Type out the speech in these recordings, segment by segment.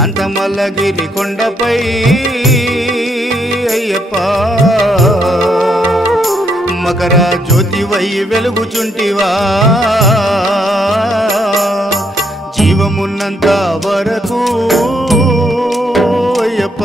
కాంతమల్లగిరి కొండపై అయ్యప్ప. మకర జ్యోతివై వెలుగుచుంటివా. జీవమున్నంత వరకు అయ్యప్ప.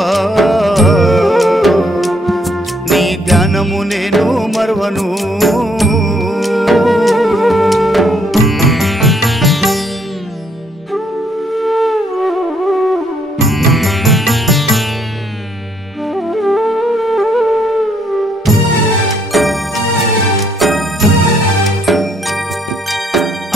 నీ ధ్యానము నేను మరవను.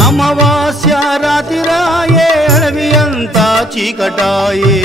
అమావాస్య రాతిరాయే అడవి అంతా చీకటాయే.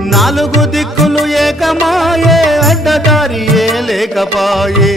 నాలుగు దిక్కులు ఏకమాయే అడ్డదారియే లేకపాయే.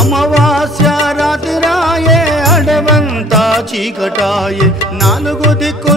అమావాస్య రాతిరాయే అడవంతా చీకటాయే. నాలుగు దిక్కులు